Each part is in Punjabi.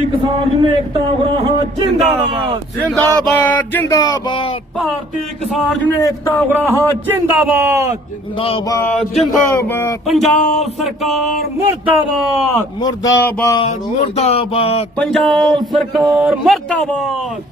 ਕਿਸਾਨ ਯੂਨੀਅਨ ਏਕਤਾ ਉਗਰਾਹਾਂ ਜਿੰਦਾਬਾਦ। ਜਿੰਦਾਬਾਦ ਜਿੰਦਾਬਾਦ। ਭਾਰਤੀ ਕਿਸਾਨ ਯੂਨੀਅਨ ਏਕਤਾ ਉਗਰਾਹਾਂ ਜਿੰਦਾਬਾਦ। ਜਿੰਦਾਬਾਦ ਜਿੰਦਾਬਾਦ। ਪੰਜਾਬ ਸਰਕਾਰ ਮੁਰਦਾਬਾਦ। ਮੁਰਦਾਬਾਦ ਮੁਰਦਾਬਾਦ। ਪੰਜਾਬ ਸਰਕਾਰ ਮੁਰਦਾਬਾਦ।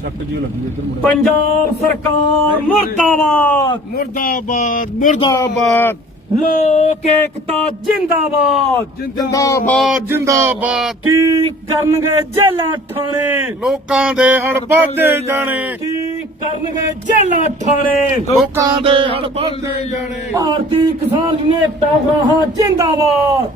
ਸ਼ੱਕ ਜੀ ਲੱਗੀ ਇੱਧਰ ਮੁੜ ਪੰਜਾਬ ਸਰਕਾਰ ਮੁਰਦਾਬਾਦ। ਮੁਰਦਾਬਾਦ ਮੁਰਦਾਬਾਦ। ਲੋਕ ਏਕਤਾ ਜਿੰਦਾਬਾਦ। ਜਿੰਦਾਬਾਦ ਜਿੰਦਾਬਾਦ। ਕੀ ਕਰਨਗੇ ਜੇਲਾਂ ਠਾਣੇ ਲੋਕਾਂ ਦੇ ਹੜ ਵੱਧਦੇ ਜਾਣੇ। ਕੀ ਕਰਨਗੇ ਜੇਲਾਂ ਠਾਣੇ ਲੋਕਾਂ ਦੇ ਹੜ ਵੱਧਦੇ ਜਾਣੇ। ਭਾਰਤੀ ਕਿਸਾਨ ਯੂਨੀਅਨ ਏਕਤਾ ਉਗਰਾਹਾਂ ਜਿੰਦਾਬਾਦ।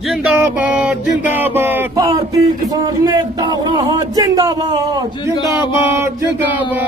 ਜਿੰਦਾਬਾਦ ਜਿੰਦਾਬਾਦ। ਭਾਰਤੀ ਕਿਸਾਨ ਯੂਨੀਅਨ ਏਕਤਾ ਉਗਰਾਹਾਂ ਜਿੰਦਾਬਾਦ। ਜਿੰਦਾਬਾਦ ਜਿੰਦਾਬਾਦ।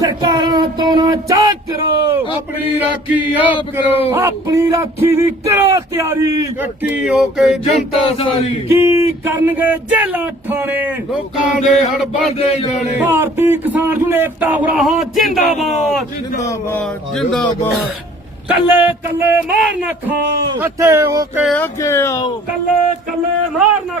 ਤੋਂ ਨਾ ਚਾਕ ਕਰੋ। ਆਪਣੀ ਰਾਖੀ ਆਪ ਕਰੋ। ਆਪਣੀ ਰਾਖੀ ਦੀ ਕਰੋ ਤਿਆਰੀ। ਇਕੱਠੀ ਹੋ ਕੇ ਜਨਤਾ ਸਾਰੀ। ਕੀ ਕਰਨਗੇ ਜੇਲਾਂ ਠਾਣੇ? ਲੋਕਾਂ ਦੇ ਹੜ ਵੱਧਦੇ ਜਾਣੇ। ਭਾਰਤੀ ਕਿਸਾਨ ਏਕਤਾ ਉਗਰਾਹਾਂ ਜਿੰਦਾਬਾਦ। ਜਿੰਦਾਬਾਦ ਜਿੰਦਾਬਾਦ। ਕੱਲੇ ਕੱਲੇ ਮਾਰ ਨਾ ਖਾਓ। ਇਕੱਠੇ ਹੋ ਕੇ ਅੱਗੇ ਆਓ। ਕੱਲੇ ਕੱਲੇ ਮਾਰ ਨਾ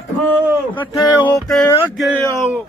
ਖਾਓ। ਇਕੱਠੇ ਹੋ ਕੇ ਅੱਗੇ ਆਓ।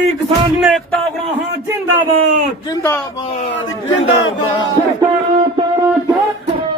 ਭਾਰਤੀ ਕਿਸਾਨ ਏਕਤਾ ਉਗਰਾਹਾਂ ਜਿੰਦਾਬਾਦ। ਜਿੰਦਾਬਾਦ ਜਿੰਦਾਬਾਦ। ਸਰਕਾਰਾਂ ਤੋਂ ਨਾ ਚਾਕ ਕਰੋ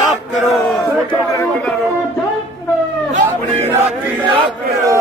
ਆਪ ਕਰੋ। ਆਪਣੀ ਰਾਖੀ ਆਪ ਕਰੋ।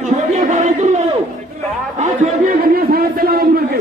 ਛੋਟੀਆਂ ਕਾਰਾਂ ਇੱਧਰ ਲਾਓ ਆ ਛੋਟੀਆਂ ਗੱਡੀਆਂ ਸਾਈਡ ਤੇ ਲਾਓ ਮੁੜ ਕੇ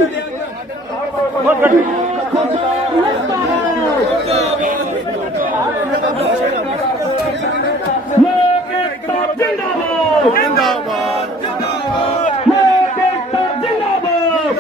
ਲੋਕ ਏਕਤਾ ਜਿੰਦਾਬਾਦ ਜਿੰਦਾਬਾਦ ਲੋਕ ਏਕਤਾ ਜਿੰਦਾਬਾਦ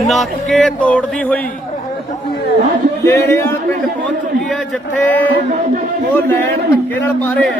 ਨਾਕੇ ਤੋੜਦੀ ਹੋਈ ਲੇੜਿਆਂ ਪਿੰਡ ਪਹੁੰਚ ਚੁੱਕੀ ਹੈ ਜਿੱਥੇ ਉਹ ਲੈਣ ਧੱਕੇ ਨਾਲ ਪਾ ਹੈ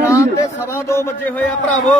ਰਾਤ ਦੇ ਸਵਾ ਦੋ ਵਜੇ ਹੋਏ ਆ ਭਰਾਵੋ,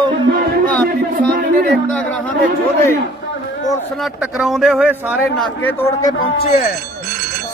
ਭਾਰਤੀ ਕਿਸਾਨ ਯੂਨੀਅਨ ਏਕਤਾ ਗ੍ਰਾਹਾਂ ਦੇ ਯੋਧੇ ਪੁਲਿਸ ਨਾਲ ਟਕਰਾਉਂਦੇ ਹੋਏ ਸਾਰੇ ਨਾਕੇ ਤੋੜ ਕੇ ਪਹੁੰਚੇ ਹੈ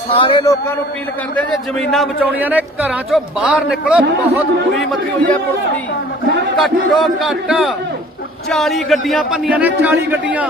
ਸਾਰੇ ਲੋਕਾਂ ਨੂੰ ਅਪੀਲ ਕਰਦੇ ਜੇ ਜ਼ਮੀਨਾਂ ਬਚਾਉਣੀਆਂ ਨੇ, ਘਰਾਂ ਚੋਂ ਬਾਹਰ ਨਿਕਲੋ। ਬਹੁਤ ਬੁਰੀ ਮਤੀ ਹੋਈ ਹੈ ਪੁਲਿਸ ਦੀ। ਘੱਟੋ ਘੱਟ 40 ਗੱਡੀਆਂ ਭੰਨੀਆਂ ਨੇ 40 ਗੱਡੀਆਂ।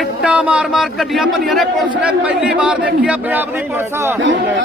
ਇੱਟਾਂ ਮਾਰ-ਮਾਰ ਗੱਡੀਆਂ ਭੰਨੀਆਂ ਨੇ। ਪੁਲਿਸ ਨੇ ਪਹਿਲੀ ਵਾਰ ਦੇਖੀ ਆ ਪੰਜਾਬ ਦੀ ਪੁਲਿਸ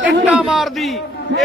ਇੱਟਾਂ ਮਾਰਦੀ।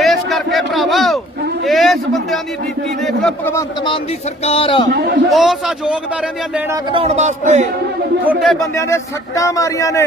ਇਸ ਕਰਕੇ ਭਰਾਵੋ, ਇਸ ਬੰਦਿਆਂ ਦੀ ਨੀਤੀ ਦੇਖ ਲਓ, ਭਗਵੰਤ ਮਾਨ ਦੀ ਸਰਕਾਰ ਉਸ ਅਯੋਗਦਾਰਾਂ ਦੀਆਂ ਲੈਣਾ ਕਢਾਉਣ ਵਾਸਤੇ ਤੁਹਾਡੇ ਬੰਦਿਆਂ ਨੇ ਸੱਟਾਂ ਮਾਰੀਆਂ ਨੇ।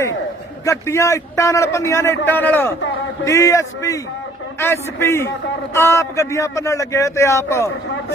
ਗੱਡੀਆਂ ਇੱਟਾਂ ਨਾਲ ਭੰਨੀਆਂ ਨੇ, ਇੱਟਾਂ ਨਾਲ। ਡੀਐਸਪੀ, ਐਸਪੀ ਆਪ ਗੱਡੀਆਂ ਭੰਨਣ ਲੱਗੇ ਤੇ ਆਪ।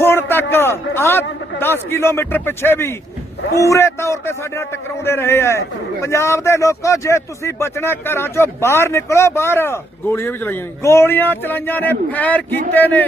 ਹੁਣ ਤੱਕ ਆਪ 10 ਕਿਲੋਮੀਟਰ ਪਿੱਛੇ ਵੀ ਪੂਰੇ ਤੌਰ ਤੇ ਸਾਡੇ ਨਾਲ ਟਕਰਾਉਂਦੇ ਰਹੇ ਐ। ਪੰਜਾਬ ਦੇ ਲੋਕੋ ਜੇ ਤੁਸੀਂ ਬਚਣਾ ਘਰਾਂ ਚੋਂ ਬਾਹਰ ਨਿਕਲੋ ਬਾਹਰ। ਗੋਲੀਆਂ ਵੀ ਚਲਾਈਆਂ ਨੇ। ਗੋਲੀਆਂ ਚਲਾਈਆਂ ਨੇ ਫਾਇਰ ਕੀਤੇ ਨੇ।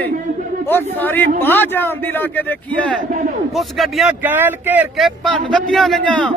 ਉਹ ਸਾਰੀ ਬਾਹ ਜਾਨ ਦੀ ਲਾ ਕੇ ਦੇਖੀ ਐ। ਕੁਛ ਗੱਡੀਆਂ ਗੈਲ ਘੇਰ ਕੇ ਭੰਨ ਦਿੱਤੀਆਂ ਗਈਆਂ।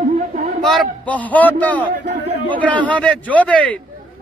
ਪਰ ਬਹੁਤ ਉਗਰਾਹਾਂ ਦੇ ਯੋਧੇ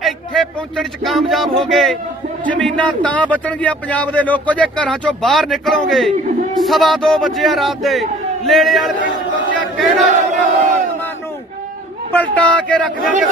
ਇੱਥੇ ਪਹੁੰਚਣ ਚ ਕਾਮਯਾਬ ਹੋ ਗਏ। ਜ਼ਮੀਨਾਂ ਤਾਂ ਬਚਣਗੀਆਂ ਪੰਜਾਬ ਦੇ ਲੋਕੋ ਜੇ ਘਰਾਂ ਚੋਂ ਬਾਹਰ ਨਿਕਲੋਗੇ। ਸਵਾ ਦੋ ਵਜੇ ਆ ਰਾਤ ਦੇ। ਲੇਲੇ ਵਾਲੇ ਪਿੰਡ ਨੂੰ ਪਲਟਾ ਕੇ ਰੱਖ ਕੁਝ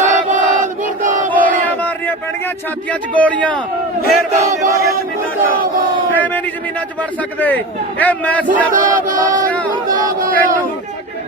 ਗੋਲੀਆਂ ਮਾਰਨੀਆਂ ਪੈਣਗੀਆਂ ਛਾਤੀਆਂ 'ਚ ਗੋਲੀਆਂ। ਫੇਰ ਵੜ ਜ਼ਮੀਨਾਂ 'ਚ। ਐਵੇਂ ਨਹੀਂ ਜ਼ਮੀਨਾਂ 'ਚ ਵੜ ਸਕਦੇ। ਇਹ ਮੈਸੇਜ ਤੈਨੂੰ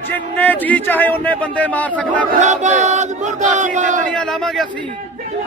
ਜਿੰਨੇ ਜੀ ਚਾਹੇ ਉਹਨੇ ਬੰਦੇ ਮਾਰ ਸਕਦਾ ਮੁਰਦਾਬਾਦ ਮੁਰਦਾਬਾਦ। ਅਸੀਂ ਜਿੰਦੜੀਆਂ ਲਾਵਾਂਗੇ ਅਸੀਂ।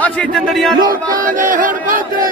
ਅਸੀਂ ਜਿੰਦੜੀਆਂ ਲੋਕਾਂ ਦੇ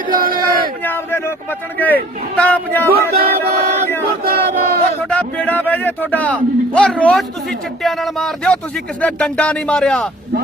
ਜਾਣੇ। ਪੰਜਾਬ ਦੇ ਲੋਕ ਬਚਣਗੇ। ਤਾਂ ਪੰਜਾਬ ਤੁਹਾਡਾ ਬੇੜਾ ਬਹਿ ਜੇ ਤੁਹਾਡਾ। ਉਹ ਰੋਜ਼ ਤੁਸੀਂ ਚਿੱਟਿਆਂ ਨਾਲ ਮਾਰਦੇ ਹੋ ਤੁਸੀਂ ਕਿਸੇ ਦਾ ਡੰਡਾ ਨਹੀਂ ਮਾਰਿਆ।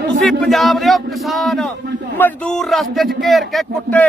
ਤੁਸੀਂ ਪੰਜਾਬ ਦੇ ਹੋ ਕਿਸਾਨ ਮਜ਼ਦੂਰ ਰਸਤੇ 'ਚ ਘੇਰ ਕੇ ਕੁੱਟੇ।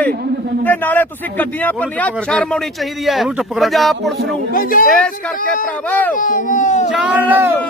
ਤੇ ਨਾਲੇ ਤੁਸੀਂ ਗੱਡੀਆਂ ਭੰਨੀਆਂ। ਸ਼ਰਮ ਆਉਣੀ ਚਾਹੀਦੀ ਹੈ। ਪੰਜਾਬ ਪੁਲਿਸ ਨੂੰ। ਇਸ ਕਰਕੇ ਭਰਾਵੋ ਜਾਣ ਲਓ।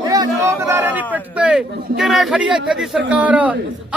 ਇਹ ਅਸ਼ੋਕਦਾਰੇ ਦੀ ਪਿੱਠ ਤੇ ਕਿਵੇਂ ਖੜੀ ਹੈ ਇੱਥੇ ਦੀ ਸਰਕਾਰ?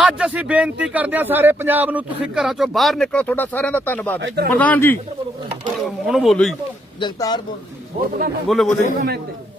ਅੱਜ ਅਸੀਂ ਬੇਨਤੀ ਕਰਦੇ ਹਾਂ ਸਾਰੇ ਪੰਜਾਬ ਨੂੰ ਤੁਸੀਂ ਘਰਾਂ ਚੋਂ ਬਾਹਰ ਨਿਕਲੋ। ਤੁਹਾਡਾ ਸਾਰਿਆਂ ਦਾ ਧੰਨਵਾਦ। ਪ੍ਰਧਾਨ ਜੀ ਹੁਣ ਬੋਲੋ ਜੀ। ਜਗਤਾਰ ਬੋਲ ਬੋਲੇ ਬੋਲੇ।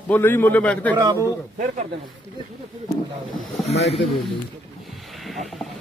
ਬੋਲੇ ਜੀ ਬੋਲੇ ਮੈਕ ਤੇ।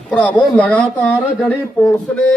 ਭਰਾਵੋ। ਲਗਾਤਾਰ ਜਿਹੜੀ ਪੁਲਿਸ ਨੇ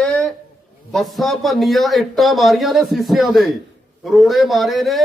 ਬੱਸਾਂ ਭੰਨੀਆਂ ਇੱਟਾਂ ਮਾਰੀਆਂ ਨੇ ਸੀਸਿਆਂ ਦੇ ਰੋੜੇ ਮਾਰੇ ਨੇ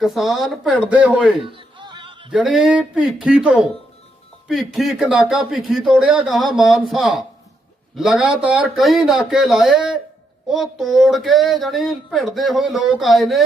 ਕਿਸਾਨ ਭਿੜਦੇ ਹੋਏ। ਜਿਹੜੀ ਭੀਖੀ ਤੋਂ ਭੀਖੀ ਇੱਕ ਨਾਕਾ ਭੀਖੀ ਤੋੜਿਆ ਗਾਹਾਂ ਮਾਨਸਾ। ਲਗਾਤਾਰ ਕਈ ਨਾਕੇ ਲਾਏ ਉਹ ਤੋੜ ਕੇ ਜਣੀ ਭਿੜਦੇ ਹੋਏ ਲੋਕ ਆਏ ਨੇ।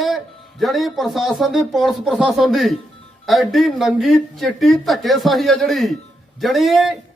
ਜਣੀ ਪ੍ਰਸ਼ਾਸਨ ਦੀ, ਪੁਲਿਸ ਪ੍ਰਸ਼ਾਸਨ ਦੀ। ਐਡੀ ਨੰਗੀ ਚਿੱਟੀ ਧੱਕੇਸ਼ਾਹੀ ਹੈ ਜਿਹੜੀ। ਜਣੀ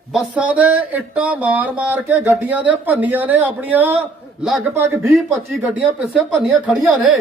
ਬੱਸਾਂ ਦੇ ਇੱਟਾਂ ਮਾਰ-ਮਾਰ ਕੇ ਗੱਡੀਆਂ ਦੇ ਭੰਨੀਆਂ ਨੇ ਆਪਣੀਆਂ। ਲਗਭਗ 20-25 ਗੱਡੀਆਂ ਪਿੱਛੇ ਭੰਨੀਆਂ ਖੜੀਆਂ ਨੇ।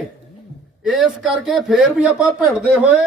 ਇਸ ਕਰਕੇ ਫੇਰ ਵੀ ਆਪਾਂ ਭਿੜਦੇ ਹੋਏ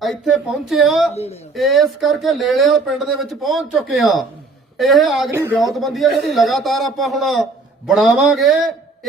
ਇੱਥੇ ਪਹੁੰਚੇ ਆ। ਇਸ ਕਰਕੇ ਲੇਲੇ ਪਿੰਡ ਦੇ ਵਿੱਚ ਪਹੁੰਚ ਚੁੱਕੇ ਆ। ਇਹ ਅਗਲੀ ਵਿਉਂਤਬੰਦੀ ਆ ਜਿਹੜੀ ਲਗਾਤਾਰ ਆਪਾਂ ਹੁਣ ਬਣਾਵਾਂਗੇ।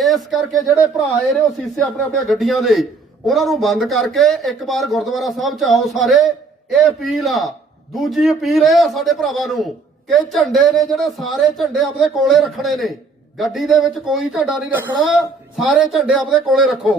ਇਸ ਕਰਕੇ ਜਿਹੜੇ ਭਰਾ ਆਏ ਨੇ ਉਹ ਸੀਸੇ ਆਪਣੇ ਆਪਣੀਆਂ ਗੱਡੀਆਂ ਦੇ। ਉਹਨਾਂ ਨੂੰ ਬੰਦ ਕਰਕੇ ਇੱਕ ਵਾਰ ਗੁਰਦੁਆਰਾ ਸਾਹਿਬ ਚ ਆਓ ਸਾਰੇ। ਇਹ ਅਪੀਲ ਆ। ਦੂਜੀ ਅਪੀਲ ਇਹ ਆ ਸਾਡੇ ਭਰਾਵਾਂ ਨੂੰ ਕਿ ਝੰਡੇ ਨੇ ਜਿਹੜੇ ਸਾਰੇ ਝੰਡੇ ਆਪਣੇ ਕੋਲੇ ਰੱਖਣੇ ਨੇ ਗੱਡੀ ਦੇ ਵਿੱਚ ਕੋਈ ਝੰਡਾ ਨਹੀਂ ਰੱਖਣਾ ਸਾਰੇ ਝੰਡੇ ਆਪਣੇ ਕੋਲੇ ਰੱਖੋ।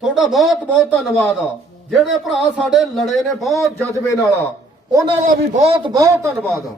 ਤੁਹਾਡਾ ਬਹੁਤ ਬਹੁਤ ਧੰਨਵਾਦ ਆ। ਜਿਹੜੇ ਭਰਾ ਸਾਡੇ ਲੜੇ ਨੇ ਬਹੁਤ ਜਜ਼ਬੇ ਨਾਲ ਆ ਉਹਨਾਂ ਦਾ ਵੀ ਬਹੁਤ ਬਹੁਤ ਧੰਨਵਾਦ ਆ।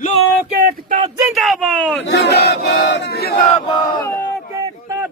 ਲੋਕ ਏਕਤਾ ਜਿੰਦਾਬਾਦ! ਜਿੰਦਾਬਾਦ ਜਿੰਦਾਬਾਦ!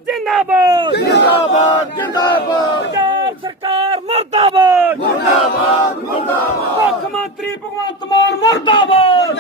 ਜਿੰਦਾਬਾਦ! ਜਿੰਦਾਬਾਦ ਜਿੰਦਾਬਾਦ! ਪੰਜਾਬ ਸਰਕਾਰ ਮਰਦਾਬਾਦ! ਮਰਦਾਬਾਦ ਮਰਦਾਬਾਦ! ਮੁੱਖ ਮੰਤਰੀ ਭਗਵੰਤ ਮਾਨ ਮਰਦਾਬਾਦ!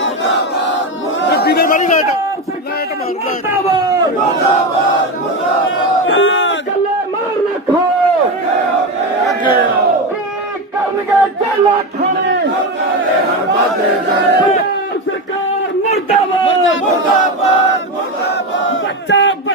ਗੱਡੀ ਦੇ ਮਾਰੀ ਲਾਈਟ ਲਾਈਟ ਮਾਰ ਲਾਈਟ। ਮਰਦਾਬਾਦ! ਮਰਦਾਬਾਦ ਮਰਦਾਬਾਦ! ਗੱਲੇ ਮਾਰ ਰੱਖੋ! ਕੀ ਕਰਨਗੇ ਜੇਲਾ ਖਾਣੇ ਪੰਜਾਬ ਸਰਕਾਰ ਮਰਦਾਬਾਦ! ਮਰਦਾਬਾਦ ਮਰਦਾਬਾਦ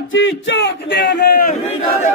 ちチョークである